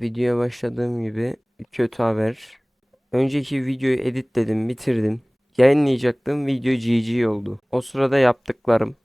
videoya başladığım gibi kötü haber. Önceki videoyu editledim, bitirdim. Yayınlayacaktım. Video GG oldu. O sırada yaptıklarım.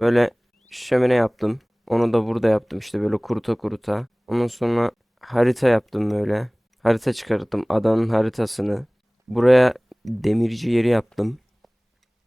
Böyle şömine yaptım. Onu da burada yaptım işte böyle kuruta kuruta. Ondan sonra harita yaptım böyle. Harita çıkarttım. Adanın haritasını. Buraya demirci yeri yaptım.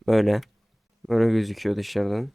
Böyle. Böyle gözüküyor dışarıdan.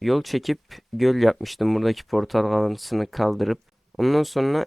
Yol çekip göl yapmıştım. Buradaki portal kalıntısını kaldırıp. Ondan sonra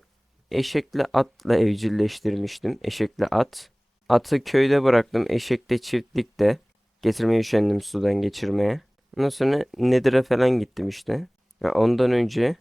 eşekle atla evcilleştirmiştim. Eşekle at. Atı köyde bıraktım. Eşekle çiftlikte. Getirmeye üşendim sudan geçirmeye. Ondan sonra Nether'a falan gittim işte. Ya ondan önce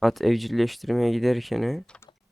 at evcilleştirmeye giderken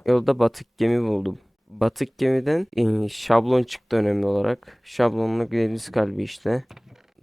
yolda batık gemi buldum. Batık gemiden e, şablon çıktı önemli olarak. Şablonlu deniz kalbi işte.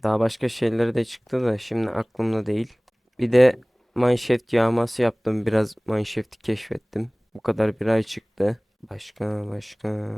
Daha başka şeyleri de çıktı da şimdi aklımda değil. Bir de mineshaft yağması yaptım. Biraz mineshaft'i keşfettim. Bu kadar bir ay çıktı. Başka başka.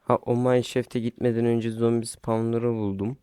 Ha o mineshaft'e gitmeden önce zombi spawnları buldum.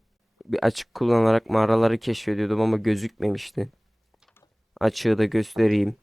Bir açık kullanarak mağaraları keşfediyordum ama gözükmemişti. Açığı da göstereyim.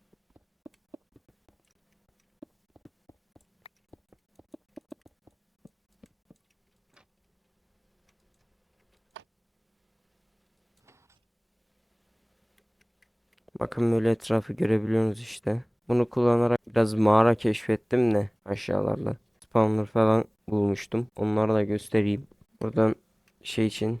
Bakın böyle etrafı görebiliyorsunuz işte. Bunu kullanarak biraz mağara keşfettim de aşağılarda. Spawner falan bulmuştum. Onları da göstereyim. Buradan şey için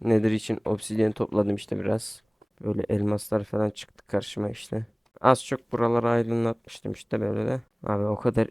Nether için obsidyen topladım işte biraz. Böyle elmaslar falan çıktı karşıma işte. Az çok buraları aydınlatmıştım işte böyle de. Abi o kadar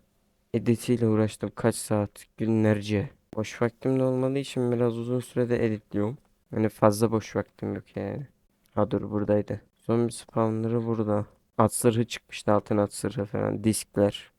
editiyle uğraştım kaç saat günlerce. Boş vaktim de olmadığı için biraz uzun sürede editliyorum. Hani fazla boş vaktim yok yani. Ha dur buradaydı. Zombi spawnları burada. At zırhı çıkmıştı altın at zırhı falan. Diskler.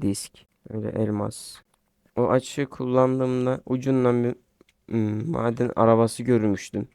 Disk. Öyle elmas. O açığı kullandığımda ucundan bir hmm, maden arabası görmüştüm.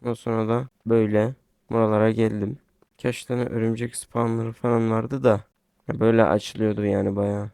Ondan sonra da böyle buralara geldim. Kaç tane örümcek spawnları falan vardı da böyle açılıyordu yani bayağı.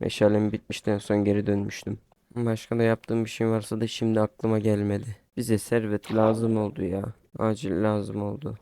Meşalem bitmişten son geri dönmüştüm. Başka da yaptığım bir şey varsa da şimdi aklıma gelmedi. Bize servet lazım oldu ya. Acil lazım oldu.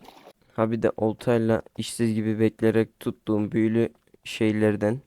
Ha bir de oltayla işsiz gibi bekleyerek tuttuğum büyülü şeylerden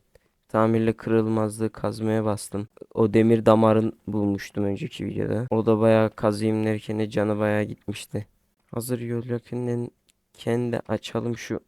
tamirle kırılmazlığı kazmaya bastım. O demir damarın bulmuştum önceki videoda. O da bayağı kazıyım derken de canı bayağı gitmişti. Hazır yol yakınken de açalım şu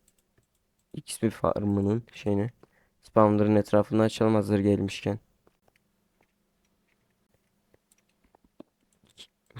XP farmının şeyini. Spawner'ın etrafını açalım hazır gelmişken.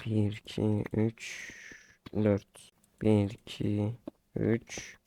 1, 2, 3, 4. 1, 2, 3,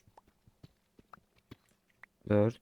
4.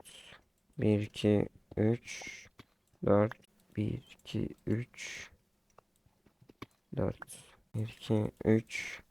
1, 2, 3, 4. 1, 2, 3, 4. 1, 2, 3,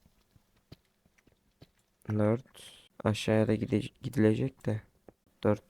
4. Aşağıya da gide gidilecek de. 4.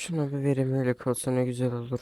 Şuna bir verim öyle kalsa ne güzel olur.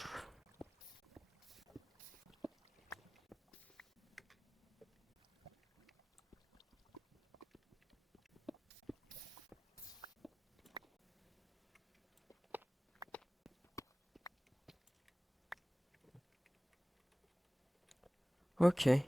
Okey.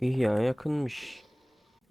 İyi ya yakınmış.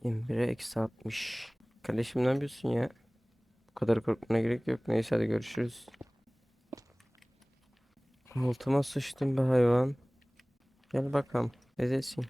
21'e eksi 60. Kardeşim ne yapıyorsun ya? Bu kadar korkmana gerek yok. Neyse hadi görüşürüz. Altıma sıçtın be hayvan. Gel bakalım. Neredesin?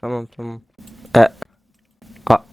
Tamam tamam. E. A.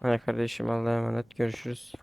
Hadi kardeşim Allah'a emanet görüşürüz.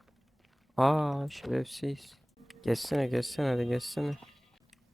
Aa şerefsiz. Geçsene geçsene hadi geçsene.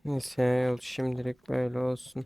Neyse yol şimdilik böyle olsun.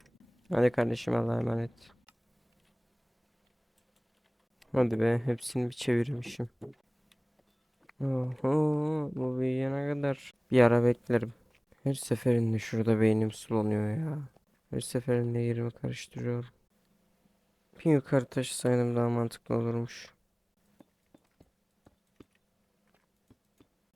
Hadi kardeşim Allah'a emanet. Hadi be hepsini bir çevirmişim. Oho, bu büyüyene kadar bir ara beklerim. Her seferinde şurada beynim sulanıyor ya. Her seferinde yerimi karıştırıyorum. Bir yukarı taşısaydım daha mantıklı olurmuş.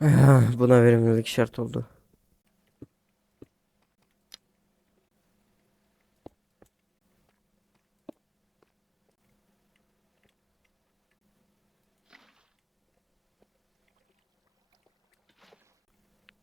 Ah, Buna verimlilik şart oldu.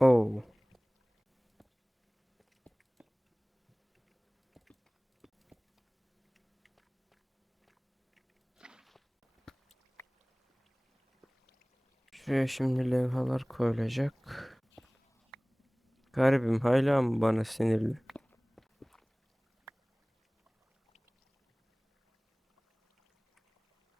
Oh. Şuraya şimdi levhalar koyulacak. Garibim hala mı bana sinirli?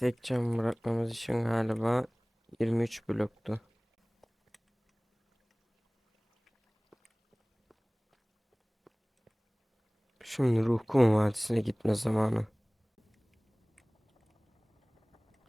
Tek cam bırakmamız için galiba 23 bloktu. Şimdi ruh kum vadisine gitme zamanı.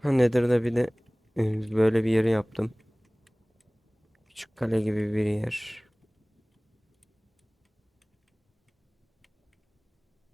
Ha nedir de bir de e, böyle bir yeri yaptım. Küçük kale gibi bir yer.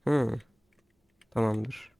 Hı. Tamamdır.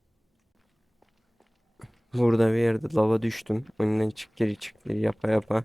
Burada bir yerde lava düştüm. Ondan çık geri çık geri yapa yapa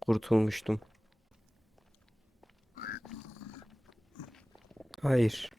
kurtulmuştum. Hayır.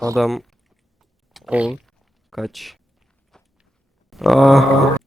Adam ol kaç. Ah.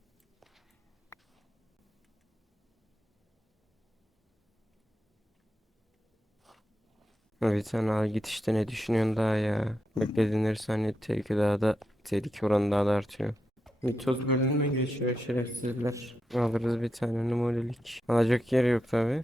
Bir tane al git işte ne düşünüyorsun daha ya. Beklediğin saniye tehlike daha da tehlike oranı daha da artıyor. Mitoz bölümüne geçiyor şerefsizler. Alırız bir tane numunelik. Alacak yer yok tabi.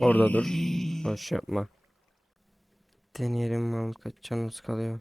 Orada dur. Boş yapma. Deneyelim mal kaç canımız kalıyor.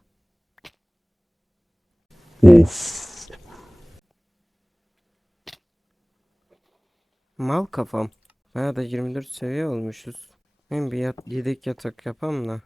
Mal kafam. Baya da 24 seviye olmuşuz. Hem bir yat yedek yatak yapam da.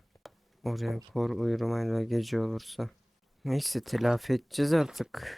Oraya kor uyumayla gece olursa. Neyse telafi edeceğiz artık.